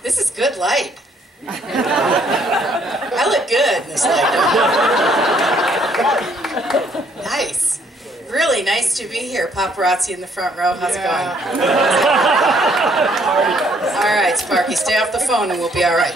This is good light. I look good in this light. Nice. Really nice to be here. Paparazzi in the front row. How's it going? all right, Sparky, stay off the phone and we'll be all right.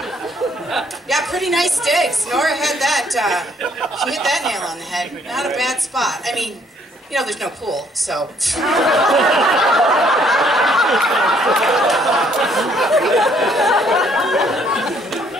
Pretty nice digs. Nora had that, uh, she hit that nail on the head. Not a bad spot. I mean, you know, there's no pool, so.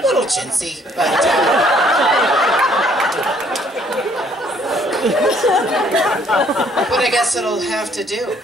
Little chintzy, but. Uh, but I guess it'll have to do.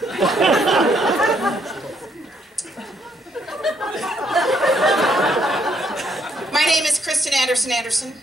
Name is Kristin Andersen Anderson.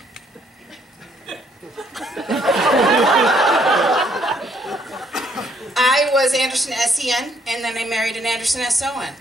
I was Andersen S-E-N, and then I married an Anderson S-O-N.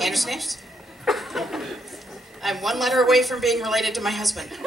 Anderson Anderson. I'm one letter away from being related to my husband. And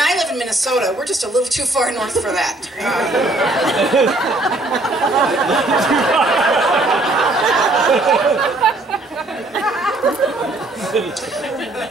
I live in Minnesota. We're just a little too far north for that.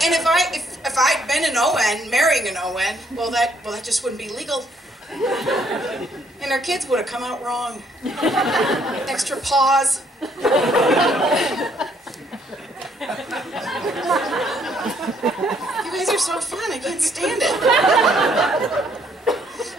and if I if, if I'd been an ON, marrying an ON, well that well that just wouldn't be legal. And our kids would have come out wrong. Extra pause. You guys are so fun. I can't stand it.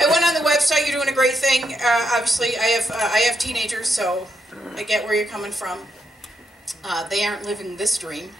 I went on the website. You're doing a great thing. Uh, obviously, I have uh, I have teenagers, so I get where you're coming from. Uh, they aren't living this dream.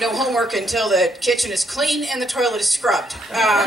no homework until the kitchen is clean and the toilet is scrubbed. Um,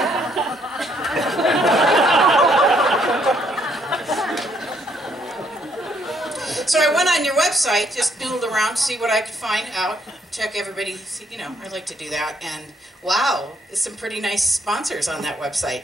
so I went on your website, just noodled around to see what I could find out, check everybody, you know, I like to do that, and wow, there's some pretty nice sponsors on that website.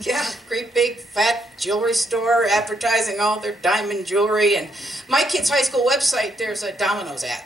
Yeah, great big fat jewelry store advertising all their diamond jewelry. And my kid's high school website, there's a Domino's ad.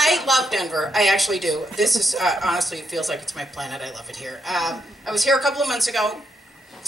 I love Denver. I actually do. This is uh, honestly, it feels like it's my planet. I love it here. Um, I was here a couple of months ago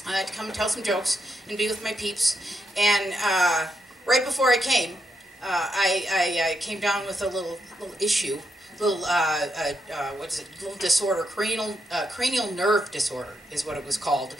uh, to come and tell some jokes and be with my peeps. And uh, right before I came, uh, I, I, I, came down with a little little issue, little uh, uh, uh, what is it? Little disorder, cranial cranial nerve disorder is what it was called,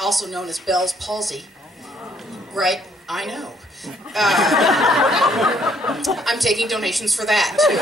also known as Bell's palsy. Right? I know. I'm taking donations for that too.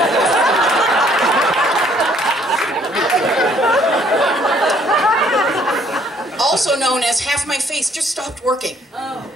also known as half my face just stopped working. Oh.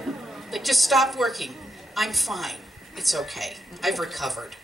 Like just stopped working. I'm fine. It's okay. I've recovered.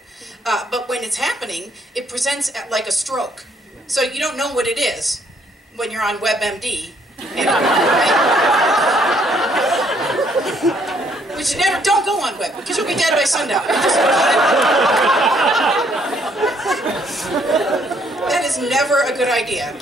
Uh, but when it's happening, it presents like a stroke. So you don't know what it is when you're on WebMD. You? Which never, don't go on web, because you'll be dead by sundown. Is never a good idea.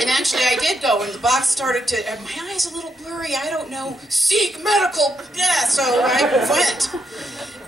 And actually, I did go, and the box started to, my eye's a little blurry, I don't know, seek medical, yeah, so I went.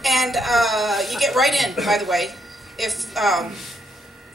And uh, you get right in, by the way, if, um,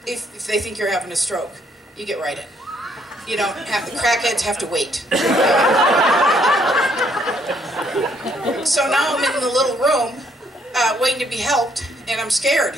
if, if they think you're having a stroke. You get right in. You don't have, the crackheads have to wait. so now I'm in the little room, uh, waiting to be helped, and I'm scared.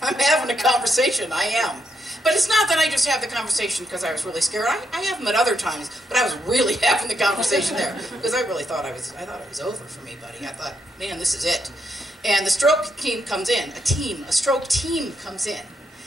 I'm having a conversation, I am. But it's not that I just have the conversation because I was really scared. I, I have them at other times, but I was really having the conversation there because I really thought I was. I thought it was over for me, buddy. I thought, man, this is it. And the stroke team comes in. A team, a stroke team comes in,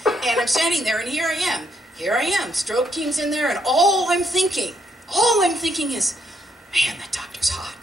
and I'm standing there, and here I am. Here I am. Stroke team's in there, and all I'm thinking, all I'm thinking is, man, that doctor's hot.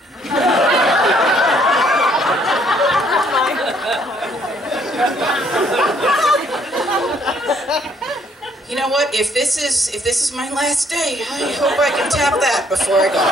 you know what? If this is if this is my last day, I hope I can tap that before I go.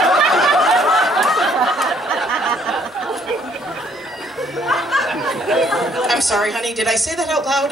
I'm sorry, honey. Did I say that out loud?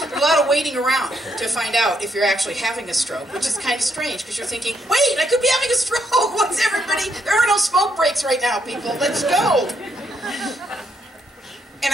There's a lot of waiting around to find out if you're actually having a stroke, which is kind of strange because you're thinking, wait, I could be having a stroke. What's everybody? There are no smoke breaks right now, people. Let's go.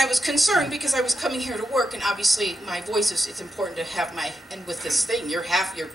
I was concerned because I was coming here to work, and obviously my voice is, it's important to have my, and with this thing, you're half, you're,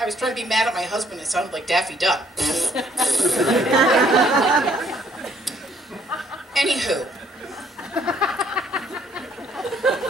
I was trying to be mad at my husband, it sounded like Daffy Duck. Anywho,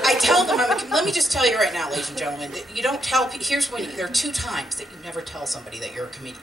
I tell them, I'm, let me just tell you right now, ladies and gentlemen, that you don't tell, here's when, you, there are two times that you never tell somebody that you're a comedian.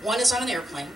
One is on an airplane.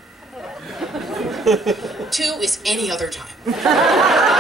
Two is any other time.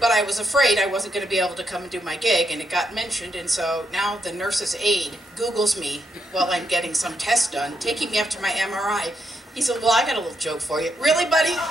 But I was afraid I wasn't going to be able to come and do my gig, and it got mentioned, and so now the nurse's aide Googles me while I'm getting some test done, taking me up to my MRI. He said, well, I got a little joke for you. Really, buddy?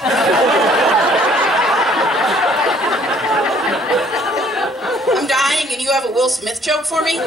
I'm dying and you have a Will Smith joke for me?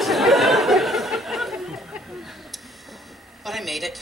But I made it.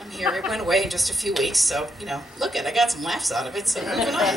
I'm here. It went away in just a few weeks, so, you know, look it, I got some laughs out of it, so moving on.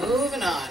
moving on.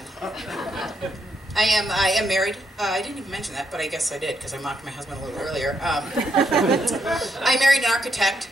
I am I am married. Uh, I didn't even mention that, but I guess I did because I mocked my husband a little earlier. Um, I married an architect.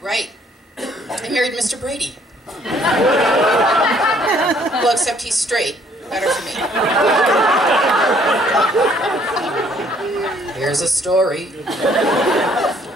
Right. I married Mr. Brady. well, except he's straight. Better for me. Here's a story.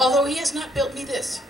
Although he has not built me this.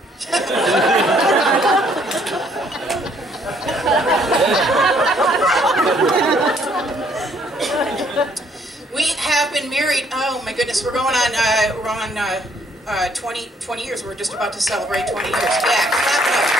we have been married, oh my goodness, we're going on, uh, we're on uh, uh, 20, 20 years. We're just about to celebrate 20 years. Yeah, clap it up.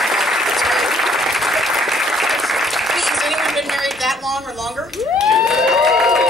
Has anyone been married that long or longer? Oh,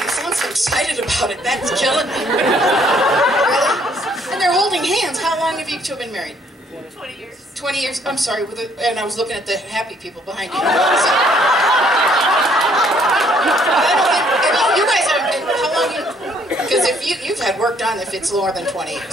you sound so excited about it. That's killing me. really? And they're holding hands. How long have you two been married? 20 years. 20 years? I'm sorry, with the, and I was looking at the happy people behind you. Oh, you guys are, how long you, because if you, you've had work done if it's lower than 20 years. And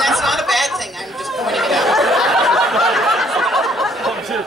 that's not a bad thing, I'm just pointing it out. Oh,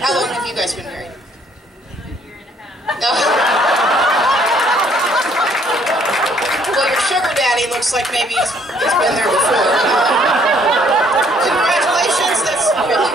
how long have you guys been married? A year and a half. Well, your sugar daddy looks like maybe he's, he's been there before. Uh, congratulations, that's really,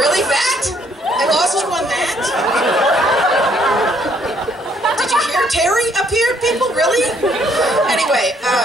really that? I lost you on that? Did you hear Terry up here, people? Really? Anyway, um,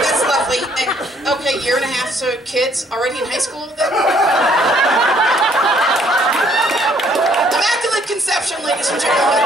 that's lovely. And, okay, year and a half, so kids already in high school then? Immaculate conception, ladies and gentlemen.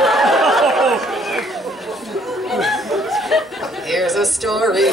Here's a story. Lady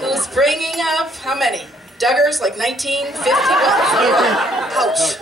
who's bringing up, how many? Duggars, like 1950? Ouch.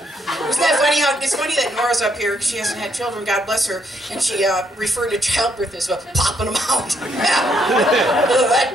Isn't that funny how it's funny that Nora's up here? She hasn't had children, God bless her, and she uh, referred to childbirth as well, popping them out. Yeah. that,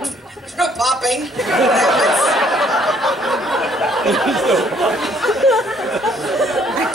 no popping.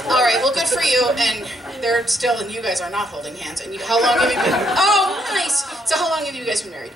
All right, well, good for you, and they're still, and you guys are not holding hands. And you, how long have you been? Oh, nice. So, how long have you guys been married?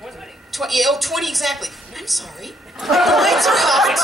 20. 20, oh, 20 exactly. I'm sorry. The lights are hot.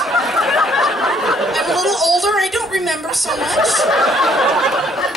I'm a little older. I don't remember so much.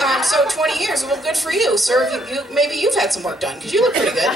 Um, so 20 years. Well, good for you, sir. You, you, maybe you've had some work done because you look pretty good.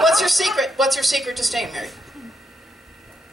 What's your secret? What's your secret to staying married?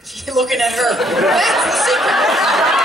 You're looking at her. That's the secret.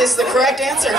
Is the correct answer.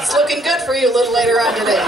It's looking good for you a little later on today.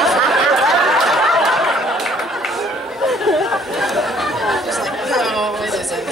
No, it isn't.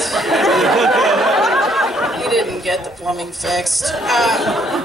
You didn't get the plumbing fixed. Uh,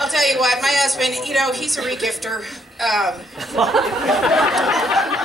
I'll tell you what, my husband, you know, he's a regifter. Um,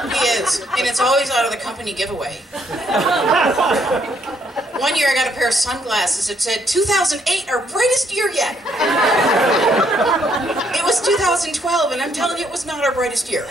he is, and it's always out of the company giveaway. One year I got a pair of sunglasses that said 2008, our brightest year yet. It was 2012, and I'm telling you, it was not our brightest year.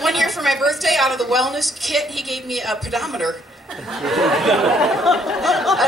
One year for my birthday, out of the wellness kit, he gave me a pedometer. I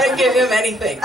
didn't give him anything.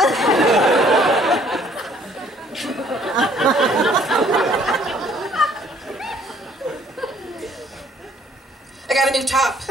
Got a new top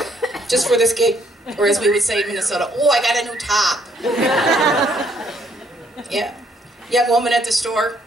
just for this gig, or as we would say in Minnesota, oh, I got a new top. yeah. Young woman at the store,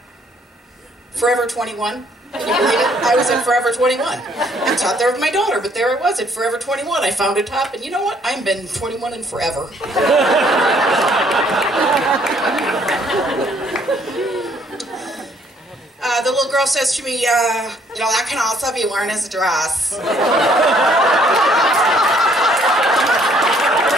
Forever 21. Can you believe it? I was at Forever 21. I thought there was my daughter, but there I was at Forever 21. I found a top, and you know what? I've been 21 and forever. Uh, the little girl says to me, uh, you know, that can also be worn as a dress.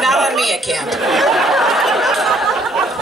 Not on me, it can't.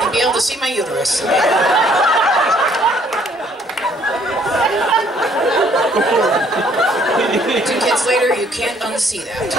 You'd be able to see my uterus. Two kids later, you can't unsee that.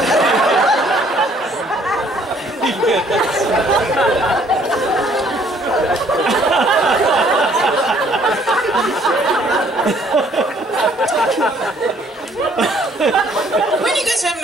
when do you guys have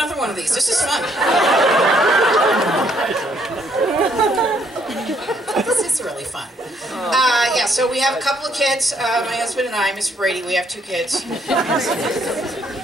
This is fun. this is really fun. Uh, yeah, so we have a couple of kids. Uh, my husband and I, Mr. Brady, we have two kids.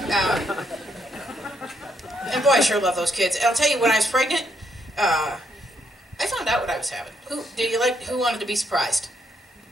Um, and boy, I sure love those kids. I'll tell you, when I was pregnant, uh, I found out what I was having. Who do you like? Who wanted to be surprised?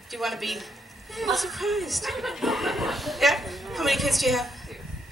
Do you want to be yeah, surprised? Yeah. How many kids do you have?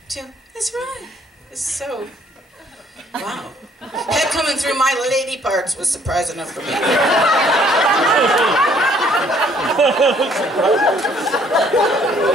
Two. That's right. It's so. Wow. Head coming through my lady parts was surprise enough for me.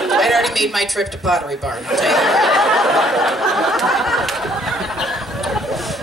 I'd already made my trip to Pottery Barn. I'll tell you.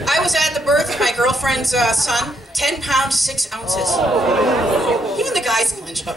I was at the birth of my girlfriend's uh, son. Ten pounds six ounces. Even the guys clinch up.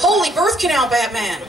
Holy birth canal, Batman!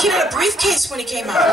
Kid had a briefcase when he came out.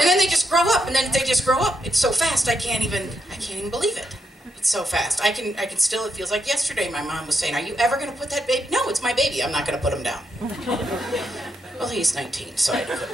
And then they just grow up, and then they just grow up. It's so fast, I can't even, I can't even believe it. It's so fast. I can, I can still. It feels like yesterday. My mom was saying, "Are you ever going to put that baby?" No, it's my baby. I'm not going to put him down. well, he's 19, so I had to put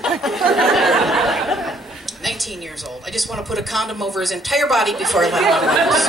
him. 19 years old. I just want to put a condom over his entire body before I let him out of the house.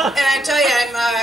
And I tell you,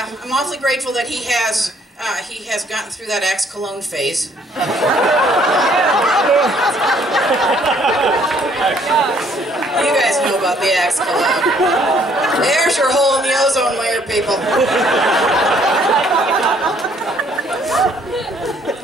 I'm, I'm awfully grateful that he has, uh, he has gotten through that Axe cologne phase. You guys know about the Axe cologne. There's your hole in the ozone layer, people.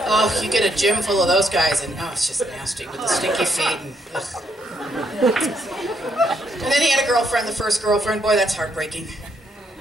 Oh, you get a gym full of those guys, and oh, it's just nasty with the stinky feet. And, ugh. and then he had a girlfriend, the first girlfriend. Boy, that's heartbreaking.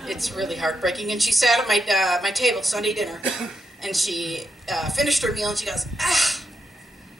It's really heartbreaking. And she sat at my uh, my table Sunday dinner, and she uh, finished her meal, and she goes, "Ah,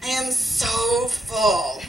I am so full."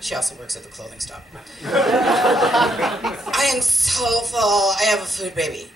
She also works at the clothing store. I am so full. I have a food baby.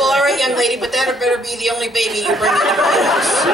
Well, all right, young lady, but that had better be the only baby you bring into my house.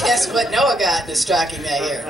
Guess what In stocking that year?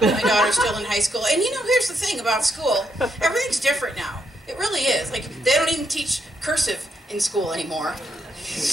My daughter's still in high school. And you know, here's the thing about school everything's different now. It really is. Like, they don't even teach cursive in school anymore.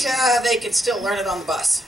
Yeah, they can still learn it on the bus.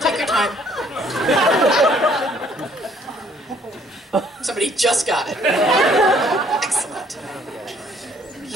Take your time. Somebody just got it. Excellent.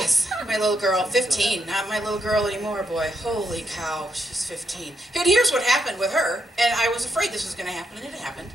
Yes, my little girl, 15. Not my little girl anymore, boy. Holy cow, she's 15. And here's what happened with her, and I was afraid this was going to happen, and it happened.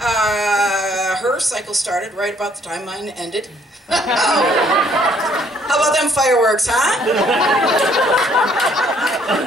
Uh, her cycle started right about the time mine ended. How about them fireworks, huh?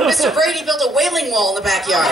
Mr. Brady built a wailing wall in the backyard.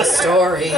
A story.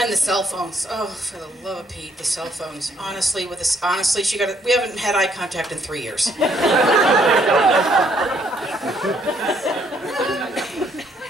And the cell phones. Oh, for the love of Pete, the cell phones. Honestly, with this, honestly, she got. A, we haven't had eye contact in three years.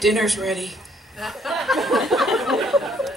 Dinner's ready.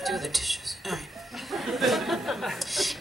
Do the dishes. All right.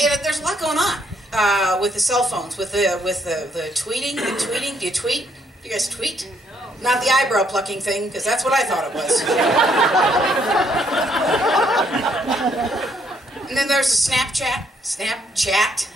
And there's a lot going on uh, with the cell phones, with the with the, the tweeting, the tweeting. Do you tweet? Do you guys tweet? No. Not the eyebrow plucking thing, because that's what I thought it was. and then there's the Snapchat. Snapchat.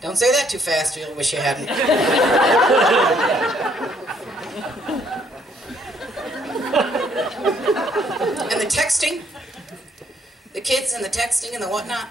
Don't say that too fast, you'll wish you hadn't. and the texting. The kids and the texting and the whatnot.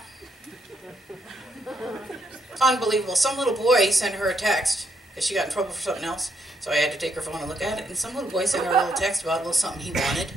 Unbelievable. Some little boy sent her a text because she got in trouble for something else. So I had to take her phone and look at it. And some little boy sent her a little text about a little something he wanted.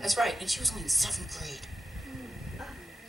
That's right. And she was only in seventh grade.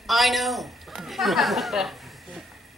I know.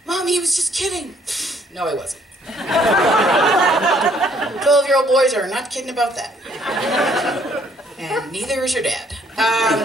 Mom, he was just kidding. No, he wasn't. 12 year old boys are not kidding about that. And neither is your dad. Um,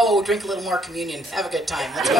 oh, drink a little more communion. Have a good time. Let's go.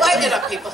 Lighten it up, people.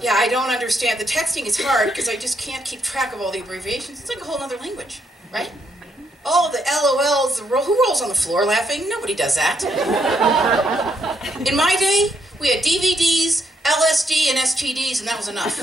Yeah, I don't understand. The texting is hard because I just can't keep track of all the abbreviations. It's like a whole other language, right? Oh, the LOLs, the ro- who rolls on the floor laughing? Nobody does that. In my day, we had DVDs, LSD, and STDs, and that was enough.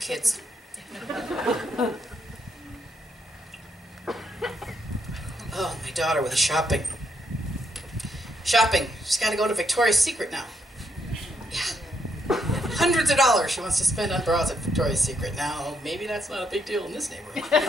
Kids. Daughter with shopping. Shopping. She's got to go to Victoria's Secret now. Yeah. Hundreds of dollars she wants to spend on bras at Victoria's Secret. Now, maybe that's not a big deal in this neighborhood. but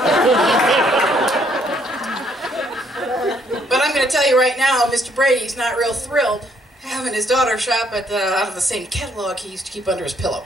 I'm going to tell you right now, Mr. Brady's not real thrilled having his daughter shop at the, out of the same catalog he used to keep under his pillow.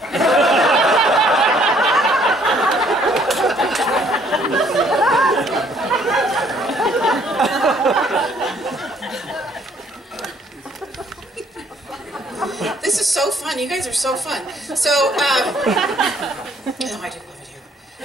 This is so fun. You guys are so fun. So, um, oh, I do love it here.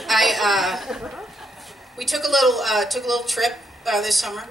I, uh, we took a little, uh, took a little trip uh, this summer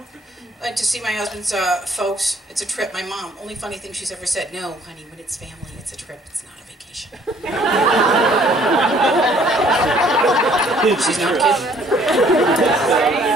uh, to see my husband's uh, folks. It's a trip. My mom, only funny thing she's ever said, no, honey, when it's family, it's a trip. It's not a vacation. she's not kidding.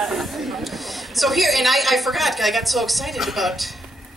So here, and I, I forgot, I got so excited about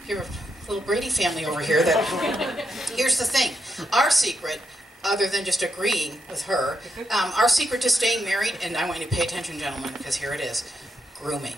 your little Brady family over here that, here's the thing. Our secret, other than just agreeing with her, um, our secret to staying married, and I want you to pay attention, gentlemen, because here it is, grooming.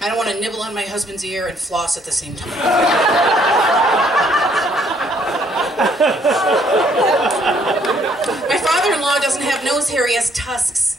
I don't want to nibble on my husband's ear and floss at the same time. My father-in-law doesn't have nose hair, he has tusks.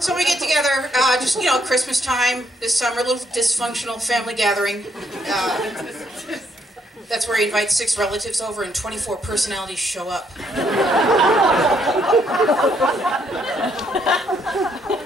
So we get together, uh, just, you know, Christmas time this summer, a little dysfunctional family gathering. Uh, that's where he invites six relatives over and 24 personalities show up.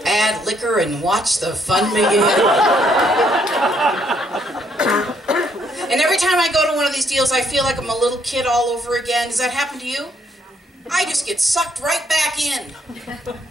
Add liquor and watch the fun begin. And every time I go to one of these deals, I feel like I'm a little kid all over again. Does that happen to you? I just get sucked right back in.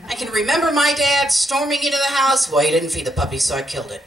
I can remember my dad storming into the house. Well, you didn't feed the puppy, so I killed it.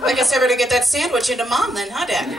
I guess I better get that sandwich into mom then, huh, Dad?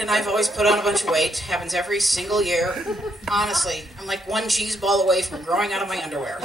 And I've always put on a bunch of weight. Happens every single year. Honestly, I'm like one cheese ball away from growing out of my underwear.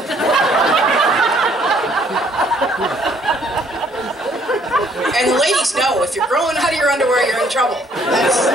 And ladies know if you're growing out of your underwear, you're in trouble. That's,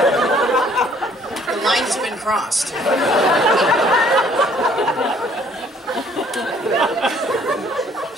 the line has been crossed.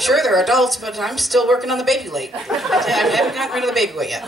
Sure, they're adults, but I'm still working on the baby weight. I haven't gotten rid of the baby weight yet.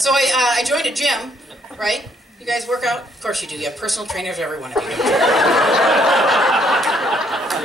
So I, uh, I joined a gym, right? You guys work out? Of course you do. You have personal trainers, every one of you.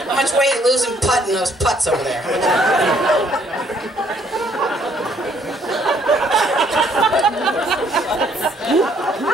How much weight you losing putting those putts over there?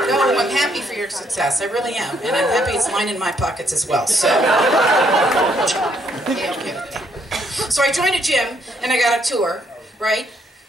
No, I'm happy for your success. I really am. And I'm happy it's mine in my pockets as well. So. So I joined a gym and I got a tour, right?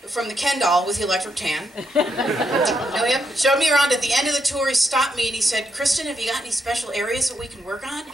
From the Ken doll with the electric tan. Know him? Showed me around. At the end of the tour, he stopped me and he said, Kristin, have you got any special areas that we can work on?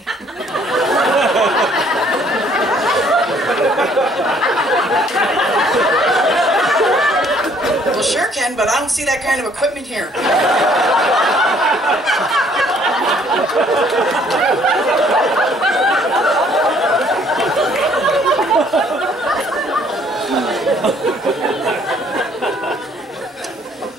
Well, sure, Ken, but I don't see that kind of equipment here.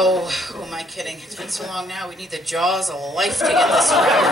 Oh, who am I kidding? It's been so long now. We need the jaws of life to get this right.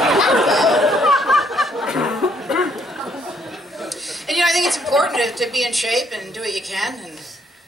And you know, I think it's important to, to be in shape and do what you can. And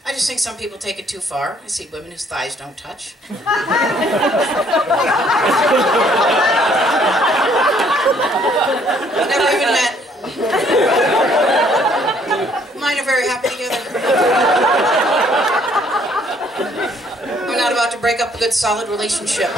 I just think some people take it too far. I see women whose thighs don't touch. Never even met. Mine are very happy together. About to break up a good, solid relationship.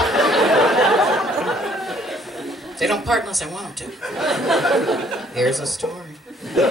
They don't part unless I want them to. Here's a story. yeah,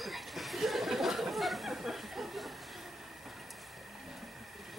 right.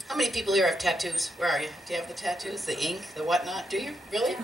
How many people here have tattoos? Where are you? Do you have the tattoos, the ink, the whatnot? Do you? Really?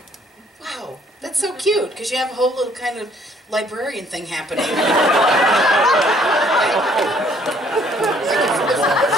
Wow, that's so cute because you have a whole little kind of librarian thing happening.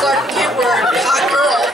Clark Kent were hot girl.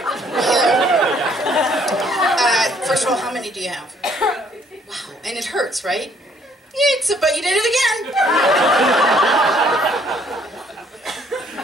Uh, first of all, how many do you have? Wow, and it hurts, right? It's but you did it again.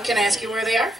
Can I ask you where they are? Yeah,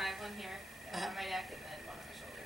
I have one here on my neck and then one on my shoulder.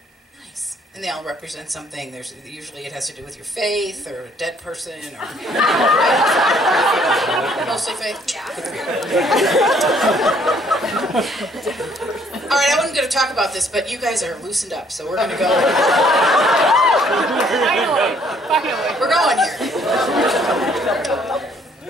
Nice. And they all represent something. There's usually it has to do with your faith or a dead person or mostly faith. Yeah. All right, I wasn't going to talk about this, but you guys are loosened up, so we're going to go. Finally, finally. We're going here.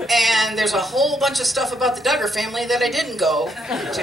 And there's a whole bunch of stuff about the Duggar family that I didn't go to,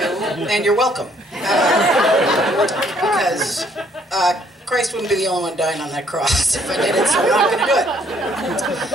and you're welcome. Uh, because uh, Christ wouldn't be the only one dying on that cross if I did it, so I'm not going to do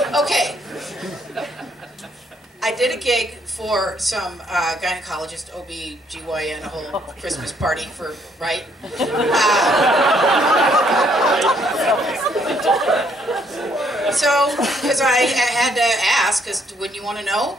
it. Okay. I did a gig for some uh, gynecologist, OB-GYN, a whole Christmas party for, right? Uh, so, because I had to ask, because wouldn't you want to know?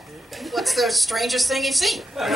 What's the strangest thing you've seen? Uh,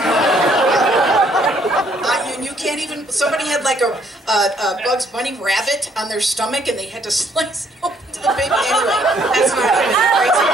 and you can't even, somebody had like a, a, a Bugs Bunny rabbit on their stomach and they had to slice it open to the baby. Anyway, that's not even crazy.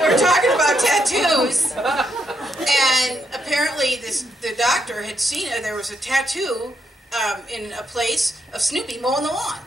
we were talking about tattoos, and apparently this the doctor had seen it. There was a tattoo um, in a place of Snoopy mowing the lawn.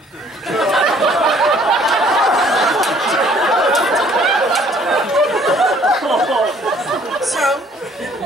So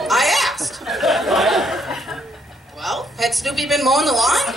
I asked, "Well, had Snoopy been mowing the lawn?"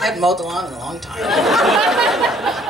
Hadn't mowed the lawn in a long time.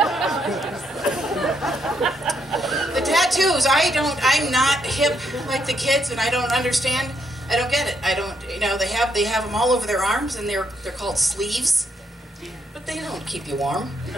Tattoos, I don't, I'm not hip like the kids, and I don't understand. I don't get it. I don't, you know, they have they have them all over their arms, and they're they're called sleeves, but they don't keep you warm if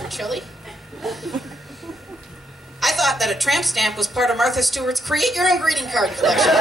you're chilly. I thought that a tramp stamp was part of Martha Stewart's create your own greeting card collection.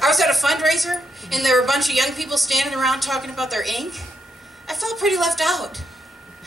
I was at a fundraiser, and there were a bunch of young people standing around talking about their ink. I felt pretty left out.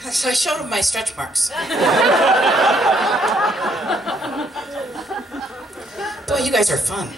So I showed him my stretch marks. Boy, you guys are fun.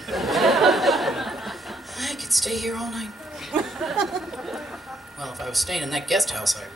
I could stay here all night. Well, if I was staying in that guest house, I would.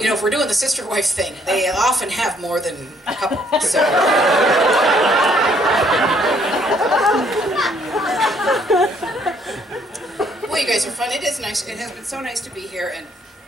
You know, if we're doing the sister wife thing, they often have more than a couple. So. You guys are fun. It is nice. It has been so nice to be here. And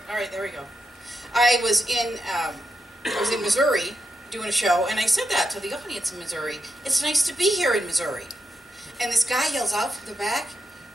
all right, there we go. I was in um, I was in Missouri doing a show, and I said that to the audience in Missouri. It's nice to be here in Missouri. And this guy yells out from the back,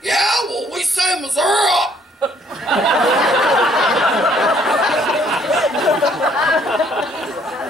"Yeah, well, we say Missouri."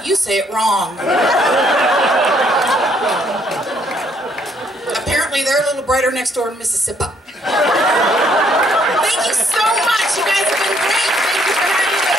you say it wrong. Apparently, they're a little brighter next door in Mississippi. Thank you so much. You guys have been great. Thank you for having me.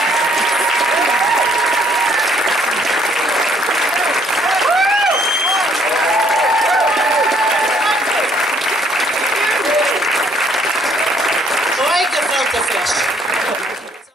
Like a filter fish.